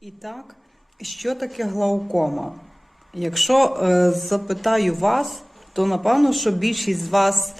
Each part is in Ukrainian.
І так, що таке глаукома? Якщо е, запитаю вас, то напевно, що більшість з вас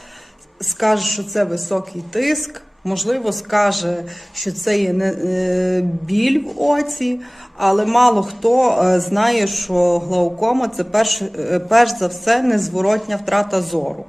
скаже, що це високий тиск, можливо, скаже, що це є не, е, біль в оці, але мало хто е, знає, що глаукома це перш, е, перш за все незворотня втрата зору.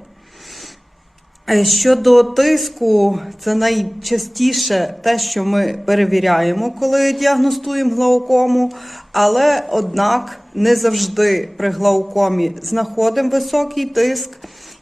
Е, Щодо тиску, це найчастіше те, що ми перевіряємо, коли діагностуємо глаукому, але однак не завжди при глаукомі знаходимо високий тиск,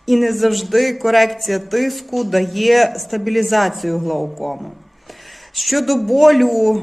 і не завжди корекція тиску дає стабілізацію глаукоми. Щодо болю,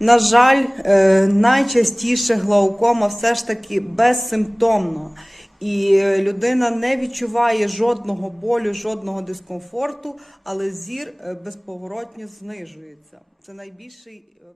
на жаль, е, найчастіше глаукома все ж таки безсимптомно. І людина не відчуває жодного болю, жодного дискомфорту, але зір е, безповоротньо знижується. Це найбільша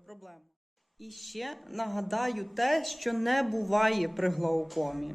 проблема. І ще нагадаю те, що не буває при глаукомі.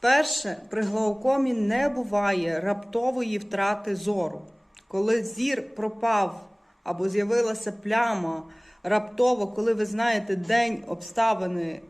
Перше, при глаукомі не буває раптової втрати зору. Коли зір пропав або з'явилася пляма раптово, коли ви знаєте день обставини,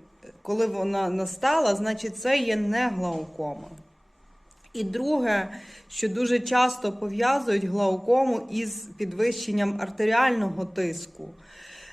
коли вона настала, значить це є не глаукома. І друге, що дуже часто пов'язують глаукому із підвищенням артеріального тиску,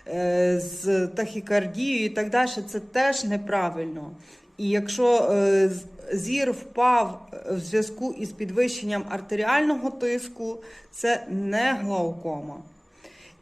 е, з тахікардією і так далі, це теж неправильно. І якщо е, зір впав в зв'язку із підвищенням артеріального тиску, це не глаукома.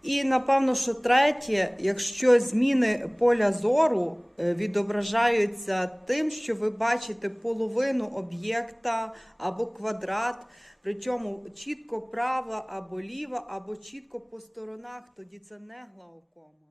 І напевно, що третє, якщо зміни поля зору е, відображаються тим, що ви бачите половину об'єкта або квадрат, причому чітко права або ліва, або чітко по сторонах, тоді це не глаукома.